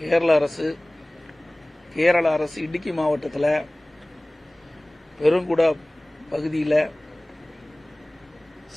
கேரள அரசு கேரள அரசு இடுக்கி மாவட்டத்தில் பெருங்குடா பகுதியில்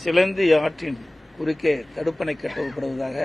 சிலந்தி ஆற்றின் குறுக்கே தடுப்பணை கட்டப்படுவதாக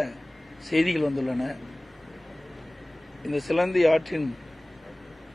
செய்திகள் வந்துள்ளன. இந்த சிலந்தி ஆற்றின்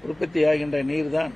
உற்பத்தியாகின்ற நீர்தான்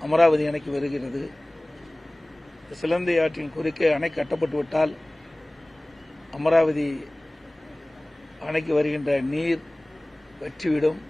அமராவதி அணைக்கு வருகிறது. இந்த சிலந்தி ஆற்றின் குறுக்கே அணை கட்டப்பட்டுவிட்டால் அமராவதி அணைக்கு வருகின்ற நீர் வெற்றிவிடும்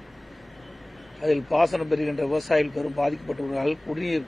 அதில் பாசனம் பெறுகின்ற விவசாயிகள் பெரும் பாதிக்கப்பட்டுள்ளார்கள் குடிநீர்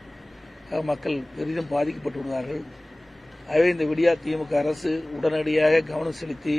மக்கள் பெரிதும் பாதிக்கப்பட்டுள்ளார்கள் ஆகவே இந்த விடியா திமுக அரசு உடனடியாக கவனம் செலுத்தி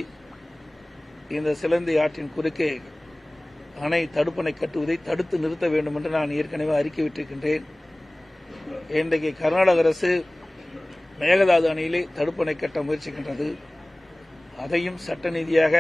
இந்த சிலந்தி ஆற்றின் குறுக்கே அணை தடுப்பணை கட்டுவதை தடுத்து நிறுத்த வேண்டும் என்று நான் ஏற்கனவே அறிக்கை விட்டிருக்கின்றேன். இன்றைக்கு கர்நாடக அரசு மேகதாது அணையிலே தடுப்பணை கட்ட முயற்சிக்கின்றது. அதையும் சட்ட நீதியாக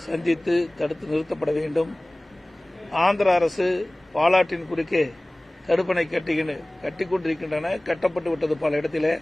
சந்தித்து தடுத்து நிறுத்தப்பட வேண்டும். ஆந்திர அரசு பாலாற்றின் குறுக்கே தடுப்பணை கட்டுகின்ற கட்டிக்கொண்டிருக்கின்றன கட்டப்பட்டு விட்டது பல இடத்திலே.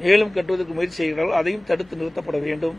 மேலும் கட்டுவதற்கு முயற்சி செய்கிறார்கள் அதையும் தடுத்து நிறுத்தப்பட வேண்டும்.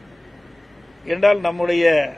என்றால் நம்முடைய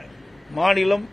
மாநிலம்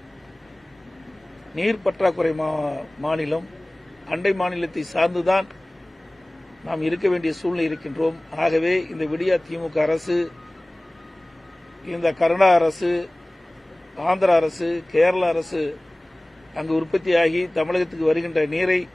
நீர் பற்றாக்குறை மா- மாநிலம் அண்டை மாநிலத்தை சார்ந்துதான் நாம் இருக்க வேண்டிய சூழ்நிலை இருக்கின்றோம். ஆகவே இந்த விடியா திமுக அரசு இந்த கர்நாடக அரசு ஆந்திர அரசு கேரள அரசு அங்கு உற்பத்தியாகி தமிழகத்துக்கு வருகின்ற நீரை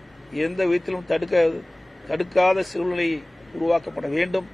எந்த விதத்திலும் தடுக்க தடுக்காத சூழ்நிலை உருவாக்கப்பட வேண்டும்.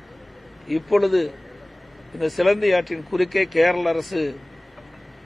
இப்பொழுது இந்த சிலந்தி ஆற்றின் குறுக்கே கேரள அரசு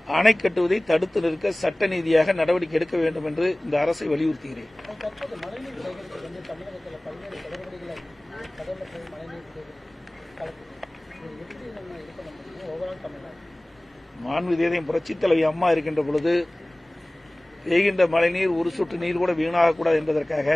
அணை கட்டுவதை தடுத்து நிற்க சட்ட நீதியாக நடவடிக்கை எடுக்க வேண்டும் என்று இந்த அரசை வலியுறுத்துகிறேன். கலப்பு. இது எப்படி நம்ம இது பண்ண முடியும் ஓவரால் தமிழ்நாடு மாண்பு தேதையும் புரட்சித் தலைவி அம்மா இருக்கின்ற பொழுது பெய்கின்ற மழைநீர் ஒரு சொட்டு நீர் கூட வீணாகக்கூடாது என்பதற்காக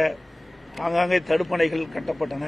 ஆங்காங்கே தடுப்பணைகள் கட்டப்பட்டன.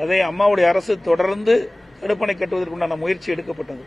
அதை அம்மாவுடைய அரசு தொடர்ந்து தடுப்பணை கட்டுவதற்குண்டான முயற்சி எடுக்கப்பட்டது.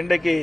இன்றைக்கு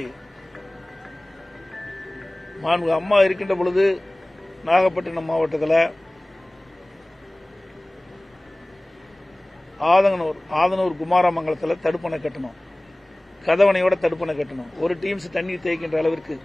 மாண்பு அம்மா இருக்கின்ற பொழுது நாகப்பட்டினம் மாவட்டத்தில் ஆதங்கனூர் ஆதனூர் குமாரமங்கலத்தில் தடுப்பணை கட்டணும். கதவணையோட தடுப்பணை கட்டணும். ஒரு டீம்ஸ் தண்ணீர் தேய்க்கின்ற அளவிற்கு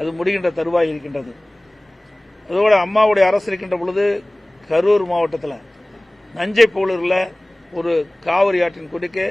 அது முடிகின்ற தருவாய் இருக்கின்றது. அதோட அம்மாவுடைய அரசு இருக்கின்ற பொழுது கரூர் மாவட்டத்தில் நஞ்சை போலூரில் ஒரு காவிரி ஆற்றின் குறுக்கே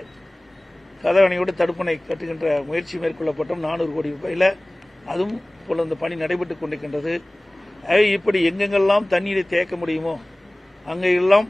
கதவணையோடு தடுப்பணை கட்டுகின்ற முயற்சி மேற்கொள்ளப்பட்டோம். நானூறு கோடி ரூபாயில் அதுவும் போல அந்த பணி நடைபெற்றுக் கொண்டிருக்கின்றது. ஆகவே இப்படி எங்கெங்கெல்லாம் தண்ணீரை தேக்க முடியுமோ அங்கெல்லாம்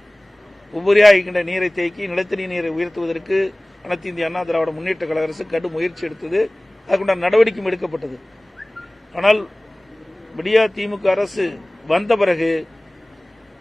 உபரியாக இருக்கின்ற நீரை தேக்கி நிலத்தடி நீரை உயர்த்துவதற்கு அனைத்து இந்திய அண்ணா திராவிட முன்னேற்ற கழக அரசு கடும் முயற்சி எடுத்தது. அதுக்குண்டான நடவடிக்கையும் எடுக்கப்பட்டது. ஆனால் விடியா திமுக அரசு வந்த பிறகு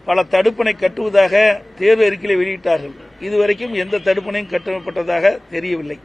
பல தடுப்பணை கட்டுவதாக தேர்வு அறிக்கையை வெளியிட்டார்கள். இதுவரைக்கும் எந்த தடுப்பணையும் கட்டப்பட்டதாக தெரியவில்லை.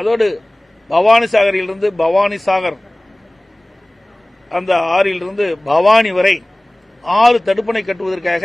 அதோடு பவானி சாகரிலிருந்து பவானி சாகர் அந்த ஆறிலிருந்து பவானி வரை ஆறு தடுப்பணை கட்டுவதற்காக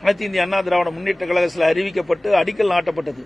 அனைத்து இந்திய அண்ணா திராவிட முன்னேற்ற கழகத்தில் அறிவிக்கப்பட்டு அடிக்கல் நாட்டப்பட்டது.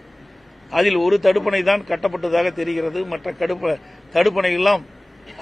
அதில் ஒரு தடுப்பணை தான் கட்டப்பட்டதாக தெரிகிறது. மற்ற கடுப்ப தடுப்பணை எல்லாம்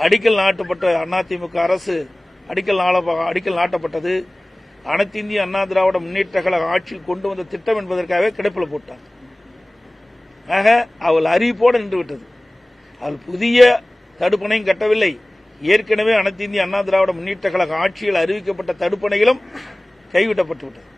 அடிக்கல் நாட்டப்பட்ட அதிமுக அரசு அடிக்கல் அடிக்கல் நாட்டப்பட்டது. அனைத்து இந்திய அண்ணா திராவிட முன்னேற்ற கழக ஆட்சியில் கொண்டு வந்த திட்டம் என்பதற்காகவே கிடைப்பில் போட்டார். ஆக அவள் அறிவிப்போடு நின்று விட்டது. அவள் புதிய தடுப்பணையும் கட்டவில்லை. ஏற்கனவே அனைத்து இந்திய அண்ணா திராவிட முன்னேற்ற கழக ஆட்சியில் அறிவிக்கப்பட்ட தடுப்பணைகளும் கைவிடப்பட்டு விட்டது.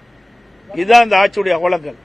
இதுதான் இந்த ஆட்சியுடைய அவலங்கள்.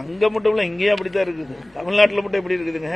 அங்க மட்டும் இல்ல இங்கேயும் அப்படித்தான் இருக்குது. தமிழ்நாட்டில் மட்டும் எப்படி இருக்குதுங்க?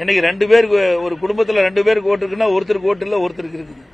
இன்னைக்கு ரெண்டு பேருக்கு ஒரு குடும்பத்தில் ரெண்டு பேருக்கு ஓட்டு இருக்குன்னா ஒருத்தருக்கு ஓட்டு இல்லை ஒருத்தருக்கு இருக்குது.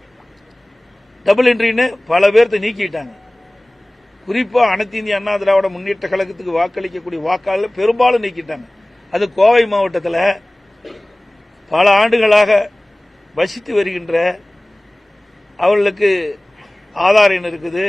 டபுள் என்ட்ரின்னு பல பேர்த்த நீக்கிட்டாங்க. குறிப்பா அனைத்து இந்திய அண்ணா திராவிட முன்னேற்ற கழகத்துக்கு வாக்களிக்கக்கூடிய வாக்காளர் பெரும்பாலும் நீக்கிட்டாங்க. அது கோவை மாவட்டத்தில் பல ஆண்டுகளாக வசித்து வருகின்ற அவர்களுக்கு ஆதார் எண் இருக்குது.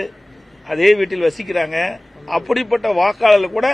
அதே வீட்டில் வசிக்கிறாங்க. அப்படிப்பட்ட வாக்காளர்கள் கூட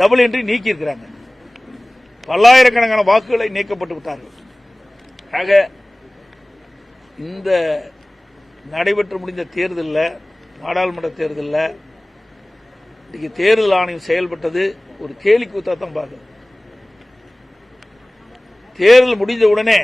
டபுள் என்ட்ரி நீக்கி இருக்கிறாங்க பல்லாயிரக்கணக்கான வாக்குகளை நீக்கப்பட்டு விட்டார்கள். ஆக இந்த நடைபெற்று முடிந்த தேர்தலில் நாடாளுமன்ற தேர்தலில் இன்றைக்கு தேர்தல் ஆணையம் செயல்பட்டது ஒரு கேலி கூத்தா தான் பார்க்குது தேர்தல் முடிந்தவுடனே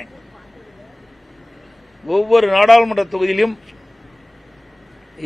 ஒவ்வொரு நாடாளுமன்ற தொகுதியிலும்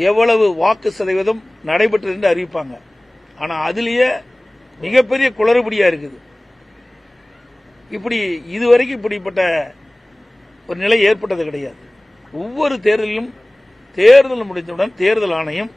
எவ்வளவு வாக்கு சதவீதம் நடைபெற்றது என்று அறிவிப்பாங்க. ஆனா அதுலேயே மிகப்பெரிய குளறுபடியா இருக்குது. இப்படி இதுவரைக்கும் இப்படிப்பட்ட ஒரு நிலை ஏற்பட்டது கிடையாது. ஒவ்வொரு தேர்தலிலும் தேர்தல் முடிந்தவுடன் தேர்தல் ஆணையம்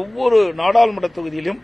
ஒவ்வொரு நாடாளுமன்ற தொகுதியிலும்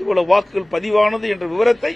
இவ்வளவு வாக்குகள் பதிவானது என்ற விவரத்தை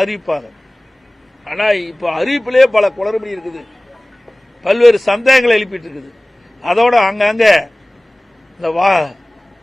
அறிவிப்பார்கள். ஆனா இப்ப அறிவிப்பிலே பல குளறுபடி இருக்குது. பல்வேறு சந்தேகங்களை எழுப்பிட்டு இருக்குது. அதோட அங்கங்க இந்த வா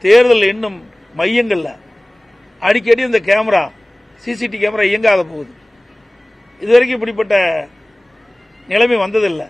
தேர்தல் இன்னும் மையங்கள்ல. அடிக்கடி இந்த கேமரா சிசிடிவி கேமரா இயங்காத போகுது. இதுவரைக்கும் இப்படிப்பட்ட நிலைமை வந்ததில்லை.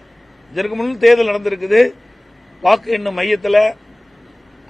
இதற்கு முன்னும் தேர்தல் நடந்திருக்குது. வாக்கு எண்ணும் மையத்தில்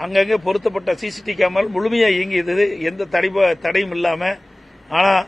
அங்கங்கே பொருத்தப்பட்ட சிசிடி கேமரா முழுமையாக இயங்கியது. எந்த தடை தடையும் இல்லாமல் ஆனால்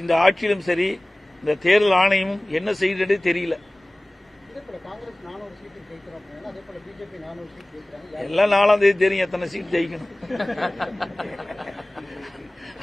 இந்த ஆட்சியிலும் சரி இந்த தேர்தல் ஆணையமும் என்ன செய்யுதுன்றே தெரியல. எல்லாம் நாலாம் தேதி தெரியும் எத்தனை சீட் ஜெயிக்கணும்.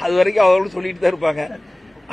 அது வரைக்கும் அவர்களும் சொல்லிட்டு தான் இருப்பாங்க.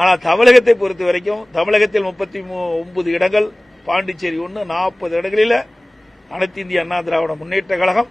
ஆனா தமிழகத்தை பொறுத்த வரைக்கும் தமிழகத்தில் முப்பத்தி ஒன்பது இடங்கள் பாண்டிச்சேரி ஒன்று நாற்பது இடங்களில் அனைத்து இந்திய அண்ணா திராவிட முன்னேற்ற கழகம்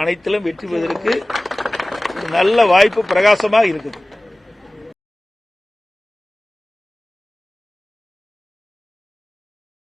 அனைத்திலும் வெற்றி பெறுவதற்கு நல்ல வாய்ப்பு பிரகாசமாக இருக்குது.